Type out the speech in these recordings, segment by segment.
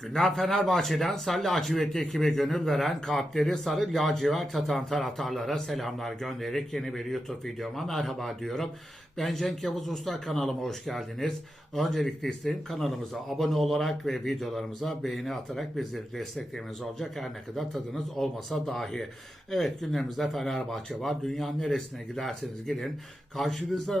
Gündem Fenerbahçe'den sarı lacivertli ekibe gönül veren kalpleri sarı lacivert atan taraftarlara selamlar göndererek yeni bir YouTube videoma merhaba diyorum. Ben Cenk Yavuz Usta kanalıma hoş geldiniz. Öncelikle isteğim kanalımıza abone olarak ve videolarımıza beğeni atarak bizi desteklemeniz olacak her ne kadar tadınız olmasa dahi. Evet gündemimizde Fenerbahçe var. Dünyanın neresine giderseniz gidin karşınızda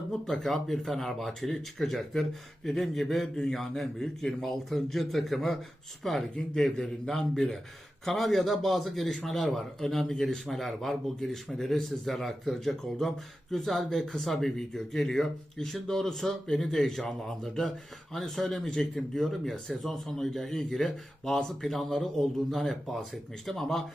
mutlaka bir Fenerbahçeli çıkacaktır. Dediğim gibi dünyanın en büyük 26. takımı Süper Lig'in devlerinden biri. Kanarya'da bazı gelişmeler var. Önemli gelişmeler var. Bu gelişmeleri sizlere aktaracak oldum. Güzel ve kısa bir video geliyor. İşin doğrusu beni de heyecanlandırdı. Hani söylemeyecektim diyorum ya sezon sonuyla ilgili bazı planları olduğundan hep bahsetmiştim ama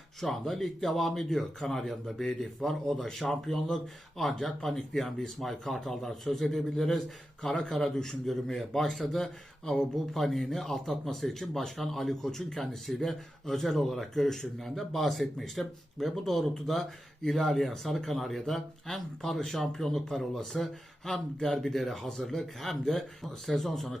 şu anda lig devam ediyor. Kanarya'nın da bir hedef var. O da şampiyonluk. Ancak panikleyen bir İsmail Kartal'dan söz edebiliriz. Kara kara düşündürmeye başladı. Ama bu paniğini atlatması için Başkan Ali Koç'un kendisiyle özel olarak görüştüğünden de bahsetmiştim. Ve bu doğrultuda ilerleyen Sarı Kanarya'da hem para şampiyonluk parolası hem derbilere hazırlık hem de sezon sonu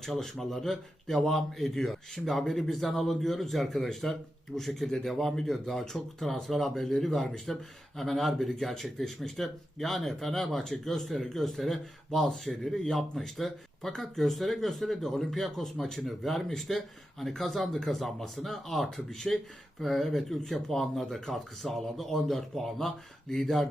çalışmaları devam ediyor. Şimdi haberi bizden alın diyoruz arkadaşlar. Bu şekilde devam ediyor. Daha çok transfer haberleri vermiştim. Hemen her biri gerçekleşmişti. Yani Fenerbahçe göstere göstere bazı şeyleri yapmıştı. Fakat göstere göstere de Olympiakos maçını vermişti. Hani kazandı kazanmasına artı bir şey. Evet ülke puanına da katkı sağladı. 14 puanla lider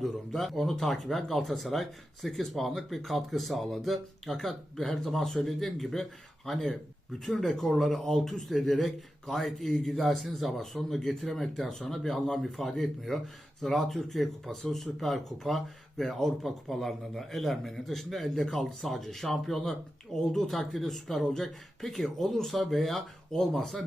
durumda. Onu takiben Galatasaray 8 puanlık bir katkı sağladı. Fakat her zaman söylediğim gibi hani bütün rekorları alt üst ederek gayet iyi gidersiniz ama sonunu getiremedikten sonra bir anlam ifade etmiyor. Zira Türkiye Kupası, Süper Kupa ve Avrupa Kupalarında da elenmenin dışında elde kaldı sadece şampiyonluk. Olduğu takdirde süper olacak. Peki olursa veya olmazsa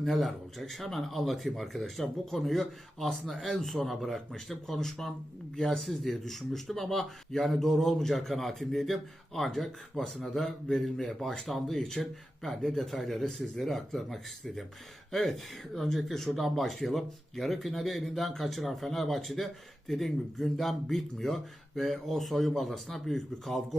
neler olacak? Hemen anlatayım arkadaşlar. Bu konuyu aslında en sona bırakmıştım. Konuşmam yersiz diye düşünmüştüm ama yani doğru olmayacak kanaatindeydim. Ancak basına da verilmeye başlandığı için ben de detayları sizlere aktarmak istedim. Evet, öncelikle şuradan başlayalım. Yarı finali elinden kaçıran Fenerbahçe'de dediğim gibi gündem bitmiyor ve o soyunma odasına büyük bir kavga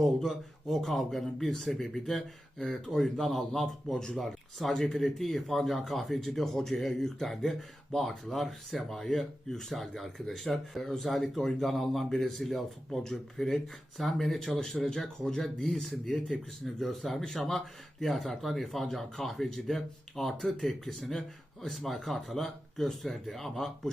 oldu. O kavganın bir sebebi de evet, oyundan alınan futbolcular. Sadece Fethi İrfan Can Kahveci de hocaya yüklendi. Bağırtılar semayı yükseldi arkadaşlar. Özellikle oyundan alınan Brezilya futbolcu Fred sen beni çalıştıracak hoca değilsin diye tepkisini göstermiş ama diğer taraftan İrfan Can Kahveci de artı tepkisini İsmail Kartal'a gösterdi ama bu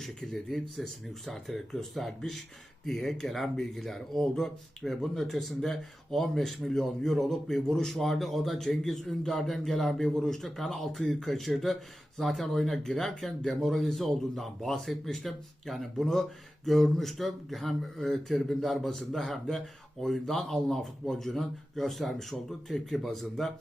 şekilde değil sesini yükselterek göstermiş diye gelen bilgiler oldu. Ve bunun ötesinde 15 milyon euroluk bir vuruş vardı. O da Cengiz Ünder'den gelen bir vuruştu. Penaltıyı kaçırdı. Zaten oyuna girerken demoralize olduğundan bahsetmiştim. Yani bunu görmüştüm. Hem e, tribünler bazında hem de oyundan alınan futbolcunun göstermiş olduğu tepki bazında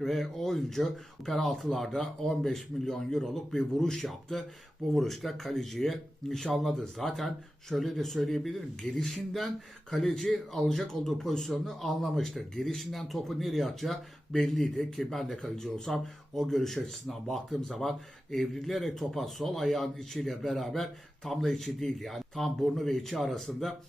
ve oyuncu penaltılarda 15 milyon euroluk bir vuruş yaptı. Bu vuruşta kaleciye nişanladı. Zaten şöyle de söyleyebilirim. Gelişinden kaleci alacak olduğu pozisyonu anlamıştı. Gelişinden topu nereye atacağı belliydi ki ben de kaleci olsam o görüş açısından baktığım zaman evrilerek topa sol ayağın içiyle beraber tam da içi değil yani tam burnu ve içi arasında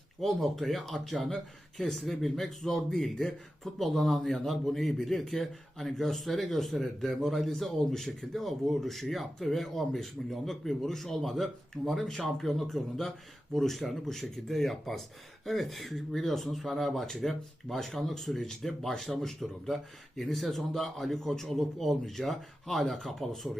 o noktaya atacağını kestirebilmek zor değildi. Futboldan anlayanlar bunu iyi bilir ki hani göstere göstere demoralize olmuş şekilde o vuruşu yaptı ve 15 milyonluk bir vuruş olmadı. Umarım şampiyonluk yolunda vuruşlarını bu şekilde yapmaz. Evet biliyorsunuz Fenerbahçe'de başkanlık süreci de başlamış durumda. Yeni sezonda Ali Koç olup olmayacağı hala kapalı soru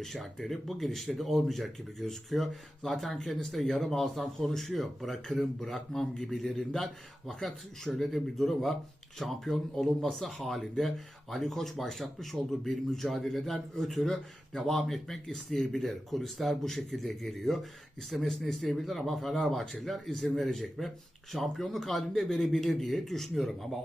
işaretleri. Bu girişte de olmayacak gibi gözüküyor. Zaten kendisi de yarım ağızdan konuşuyor. Bırakırım bırakmam gibilerinden. Fakat şöyle de bir durum var şampiyon olunması halinde Ali Koç başlatmış olduğu bir mücadeleden ötürü devam etmek isteyebilir. Kulisler bu şekilde geliyor. İstemesini isteyebilir ama Fenerbahçeliler izin verecek mi? Şampiyonluk halinde verebilir diye düşünüyorum ama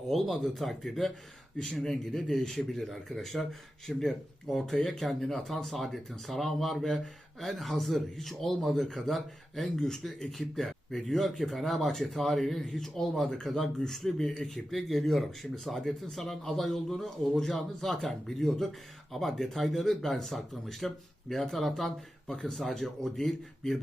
olmadığı takdirde işin rengi de değişebilir arkadaşlar. Şimdi ortaya kendini atan Saadettin Saran var ve en hazır, hiç olmadığı kadar en güçlü ekiple ve diyor ki Fenerbahçe tarihinin hiç olmadığı kadar güçlü bir ekiple geliyorum. Şimdi Saadettin Saran aday olduğunu, olacağını zaten biliyorduk ama detayları ben saklamıştım. Diğer taraftan bakın sadece o değil bir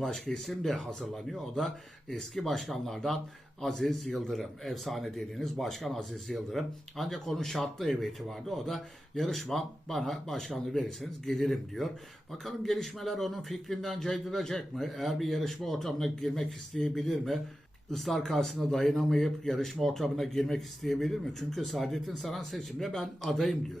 başka isim de hazırlanıyor. O da eski başkanlardan Aziz Yıldırım. Efsane dediğiniz Başkan Aziz Yıldırım. Ancak onun şartlı eveti vardı. O da yarışmam bana başkanlığı verirseniz gelirim diyor. Bakalım gelişmeler onun fikrinden caydıracak mı? Eğer bir yarışma ortamına girmek isteyebilir mi? ısrar karşısında dayanamayıp yarışma ortamına girmek isteyebilir mi? Çünkü Saadettin Saran seçimde ben adayım diyor,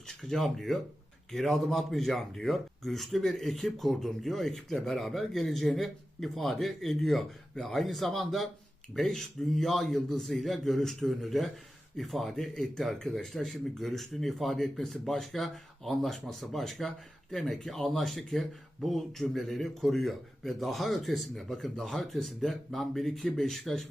çıkacağım diyor. Geri adım atmayacağım diyor. Güçlü bir ekip kurdum diyor. Ekiple beraber geleceğini ifade ediyor. Ve aynı zamanda 5 dünya yıldızıyla görüştüğünü de ifade etti arkadaşlar. Şimdi görüştüğünü ifade etmesi başka, anlaşması başka. Demek ki anlaştı ki bu cümleleri koruyor. Ve daha ötesinde, bakın daha ötesinde ben bir iki Beşiktaş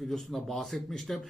videosunda bahsetmiştim.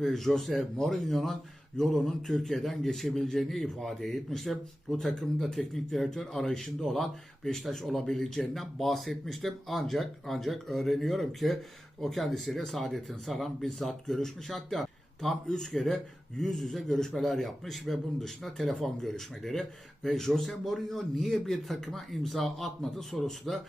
Ee, Jose Mourinho'nun yolunun Türkiye'den geçebileceğini ifade etmiştim. Bu takımın da teknik direktör arayışında olan Beşiktaş olabileceğinden bahsetmiştim. Ancak ancak öğreniyorum ki o kendisiyle Saadettin Saran bizzat görüşmüş. Hatta tam 3 kere yüz yüze görüşmeler yapmış ve bunun dışında telefon görüşmeleri ve Jose Mourinho niye bir takıma imza atmadı sorusu da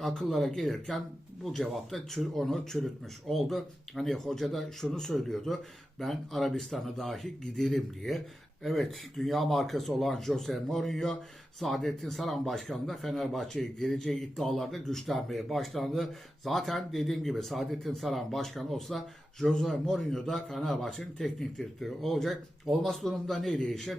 akıllara gelirken bu cevapta onu çürütmüş oldu. Hani hoca da şunu söylüyordu. Ben Arabistan'a dahi giderim diye. Evet, dünya markası olan Jose Mourinho, Saadettin Saran başkanlığında Fenerbahçe'ye geleceği iddialarda güçlenmeye başlandı. Zaten dediğim gibi Saadettin Saran başkan olsa Jose Mourinho da Fenerbahçe'nin teknik direktörü olacak. Olması durumda ne değişir?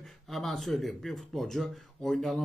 Hemen söyleyeyim. Bir futbolcu oyundan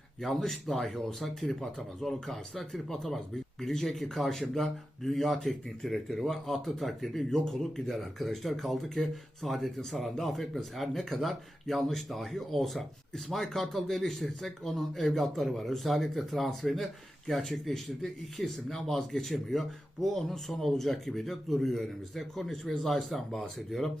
yanlış dahi olsa trip atamaz. Onun karşısında trip atamaz. Bilecek ki karşımda dünya teknik direktörü var. Atlı takdirde yok olup gider arkadaşlar. Kaldı ki Saadettin Saran da affetmez. Her ne kadar yanlış dahi olsa. İsmail Kartal'ı da eleştirirsek onun evlatları var. Özellikle transferini gerçekleştirdi. İki isimden vazgeçemiyor. Bu onun son olacak gibi de duruyor önümüzde. Korniç ve Zayt'tan bahsediyorum.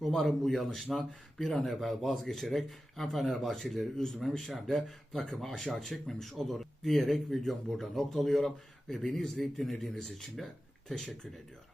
Umarım bu yanlışından bir an evvel vazgeçerek hem Fenerbahçelileri üzmemiş hem de takımı aşağı çekmemiş olur diyerek videomu burada noktalıyorum. Ve beni izleyip dinlediğiniz için de teşekkür ediyorum.